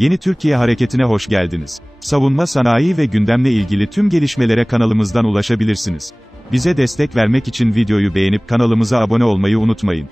Yeni Türkiye Hareketi'ne hoş geldiniz. Savunma sanayi ve gündemle ilgili tüm gelişmelere kanalımızdan ulaşabilirsiniz. Bize destek vermek için videoyu beğenip kanalımıza abone olmayı unutmayın.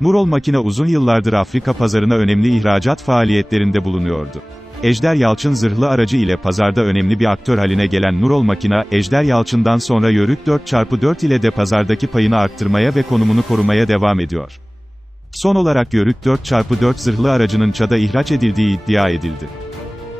Murol Makine uzun yıllardır Afrika pazarına önemli ihracat faaliyetlerinde bulunuyordu. Ejder Yalçın zırhlı aracı ile pazarda önemli bir aktör haline gelen Nurol Makina, Ejder Yalçın'dan sonra Yörük 4x4 ile de pazardaki payını arttırmaya ve konumunu korumaya devam ediyor. Son olarak Yörük 4x4 zırhlı aracının Çad'a ihraç edildiği iddia edildi.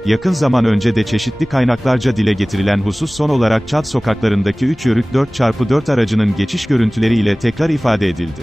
Yakın zaman önce de çeşitli kaynaklarca dile getirilen husus son olarak Çad sokaklarındaki 3 Yörük 4x4 aracının geçiş görüntüleri ile tekrar ifade edildi.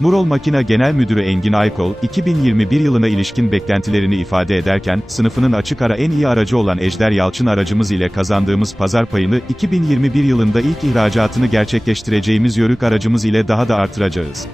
Murol Makina Genel Müdürü Engin Aykol, 2021 yılına ilişkin beklentilerini ifade ederken, sınıfının açık ara en iyi aracı olan Ejder Yalçın aracımız ile kazandığımız pazar payını, 2021 yılında ilk ihracatını gerçekleştireceğimiz Yörük aracımız ile daha da artıracağız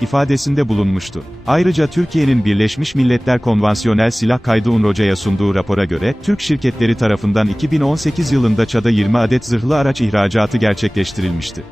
ifadesinde bulunmuştu. Ayrıca Türkiye'nin Birleşmiş Milletler Konvansiyonel Silah Kaydı UNRWA'ya sunduğu rapora göre, Türk şirketleri tarafından 2018 yılında Çad'a 20 adet zırhlı araç ihracatı gerçekleştirilmişti.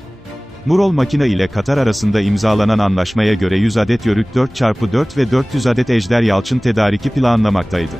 Murol Makina ile Katar arasında imzalanan anlaşmaya göre 100 adet Yörük 4x4 ve 400 adet Ejder Yalçın tedariki planlamaktaydı.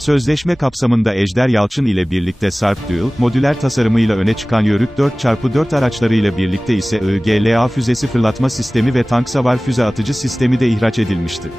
Sözleşme kapsamında Ejder Yalçın ile birlikte Sarp Dual, modüler tasarımıyla öne çıkan Yörük 4x4 araçlarıyla birlikte ise IGLA füzesi fırlatma sistemi ve tank savar füze atıcı sistemi de ihraç edilmişti.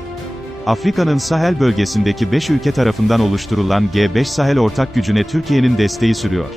Afrika'nın Sahel bölgesindeki 5 ülke tarafından oluşturulan G5 Sahel ortak gücüne Türkiye'nin desteği sürüyor.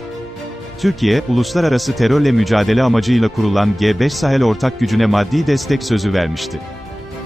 Türkiye, uluslararası terörle mücadele amacıyla kurulan G5 Sahel ortak gücüne maddi destek sözü vermişti.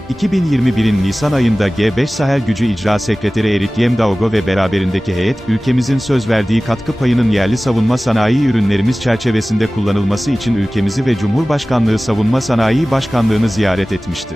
2021'in Nisan ayında G5 Sahel Gücü İcra Sekreteri Erik Yemdaogo ve beraberindeki heyet, ülkemizin söz verdiği katkı payının yerli savunma sanayi ürünlerimiz çerçevesinde kullanılması için ülkemizi ve Cumhurbaşkanlığı Savunma Sanayi Başkanlığını ziyaret etmişti.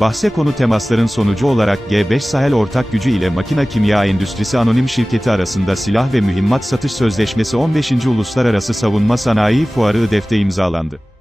Bahse konu temasların sonucu olarak G5 Sahel ortak gücü ile Makina Kimya Endüstrisi Anonim Şirketi arasında silah ve mühimmat satış sözleşmesi 15. Uluslararası Savunma Sanayi Fuarı IDEF'te imzalandı.